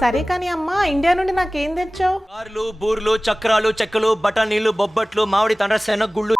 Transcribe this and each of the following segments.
సరే కానీ అమ్మా ఇండియా నుండి నాకేం తెచ్చావు? కార్లు బూర్లు చక్రాలు చెక్కలు బఠానీలు బొబ్బట్లు మామిడి తండ్ర శనగుళ్ళు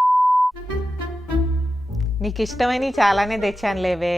నీకు ఇష్టమైనవి చాలానే తెచ్చాను లేవే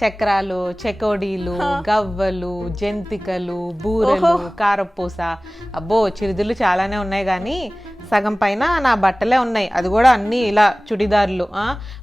చక్రాలు చెకోడీలు గవ్వలు జంతికలు బూరెలు కారపూస. అబ్బో చిరుదులు చాలానే ఉన్నాయి కానీ సగం పైన నా బట్టలే ఉన్నాయి. అది కూడా అన్నీ ఇలా చుడిదార్లు?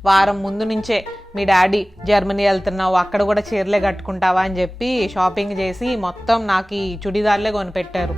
వారం ముందు నుంచే మీ డాడీ జర్మనీ వెళ్తున్నావు అక్కడ కూడా చీరలే కట్టుకుంటావా అని చెప్పి షాపింగ్ చేసి మొత్తం నాకు ఈ చుడిదార్లే కొనిపెట్టారు.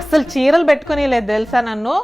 అసలు చీరలు పెట్టుకుని లేదు తెలుసా నన్ను?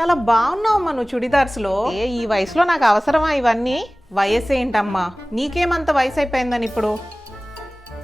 చాలా బాగున్నావు అమ్మా నువ్వు చుడిదార్స్లో. ఏ ఈ వయసులో నాకు అవసరమా ఇవన్నీ? వయసు ఏంటమ్మా నీకేమంత వయసు అయిపోయిందని ఇప్పుడు?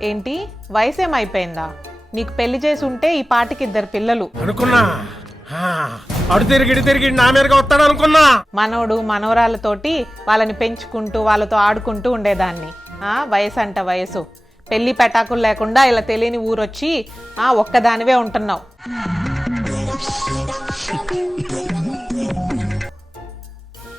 ఏంటి? వయసు ఏమైపోయిందా నీకు పెళ్ళి చేసి ఉంటే ఈ పాటికి ఇద్దరు పిల్లలు. అనుకున్నా. ఆ, అడు తిరిగి తిరిగి నా మీదకి వస్తాడు అనుకున్నా. మనవడు మనవరాలతోటి వాళ్ళని పెంచుకుంటూ వాళ్ళతో ఆడుకుంటూ ఉండేదాన్ని. ఆ వయసు అంట వయసు. పెళ్ళి పెటాకులు లేకుండా ఇలా తెలియని ఊరొచ్చి ఆ ఒక్కదానివే ఉంటున్నావు.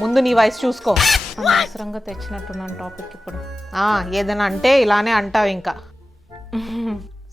ముందు నీ వయసు చూసుకో. అనవసరంగా తెచ్చినట్టున్నాను టాపిక్ ఇప్పుడు. ఆ, ఏదైనా అంటే ఇలానే అంటావు ఇంకా.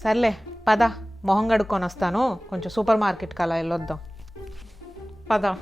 సర్లే పద. మొహం కడుక్కొని వస్తాను. కొంచెం సూపర్ మార్కెట్కి అలా వెళ్ళొద్దాం. పద.